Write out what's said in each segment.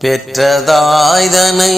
பெற்றதாய்தனை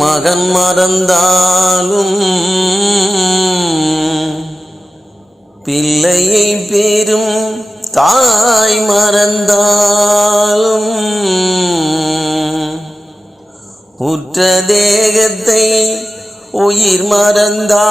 மகன் மறந்தாலும் பிள்ளையை பெறும் தாய் மறந்தாலும் உற்ற தேகத்தை உயிர் மறந்தாலும்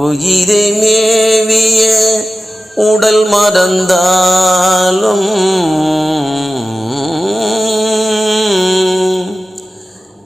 உயிரை மேவிய உடல் மறந்தாலும்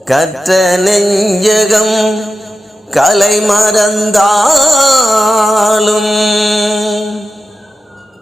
கற்ற நெஞ்சகம் கலை மறந்தாலும்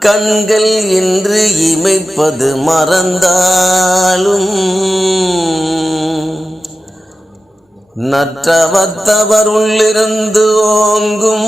கண்கள் என்று இமைப்பது மறந்தாலும் நற்றவத்தவர் உள்ளிருந்து ஓங்கும்